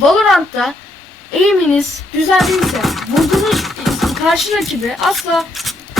Valorant'ta eğiminiz güzel değilse vurduğunuz karşı rakibi asla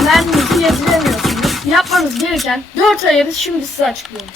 merminizi yediremiyorsunuz. Yapmanız gereken 4 ayarı şimdi size açıklıyorum.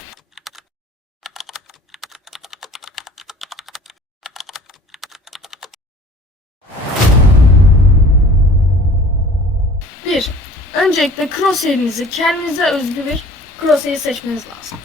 Bir, öncelikle crosshair'inizi kendinize özgü bir crosshair seçmeniz lazım.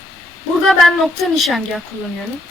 Burada ben nokta nişangah kullanıyorum.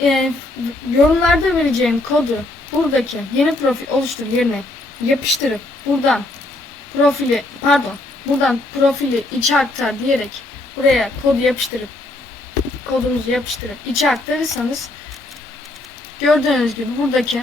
Ee, yorumlarda vereceğim kodu buradaki yeni profil oluştur yerine yapıştırıp buradan profili pardon buradan profili içe aktar diyerek buraya kodu yapıştırıp kodumuzu yapıştırıp içe aktarırsanız gördüğünüz gibi buradaki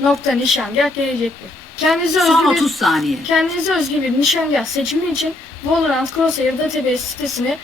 nokta nişangah gelecektir. Kendinize Son özgü bir 30 saniye. Kendinize özgü bir nişangah seçimi için Valorant Crosshair Database sitesini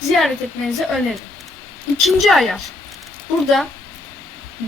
ziyaret etmenizi öneririm. İkinci ayar. Burada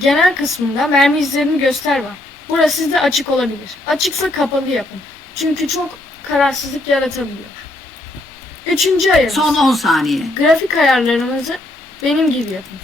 genel kısmında mermi izlerini göster var. Burası sizde açık olabilir. Açıksa kapalı yapın. Çünkü çok kararsızlık yaratabiliyor. Üçüncü ayarımız. Son 10 saniye. Grafik ayarlarınızı benim gibi yapın.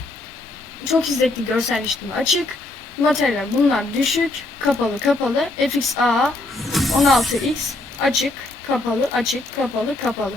Çok izlekli görselleştirme açık. Materyal bunlar düşük, kapalı, kapalı. FXA 16X açık, kapalı, açık, kapalı, kapalı.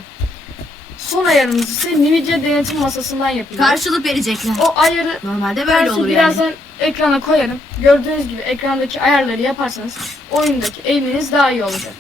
Son ayarımız ise Nvidia denetim masasından yapılıyor. Karşılık verecekler. O ayarı Normalde böyle olur yani. birazdan ekrana koyarım. Gördüğünüz gibi ekrandaki ayarları yaparsanız oyundaki eğiminiz daha iyi olacak.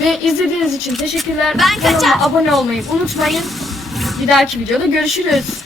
Ve izlediğiniz için teşekkürler. Ben Kanalıma kaçar. abone olmayı unutmayın. Bir dahaki videoda görüşürüz.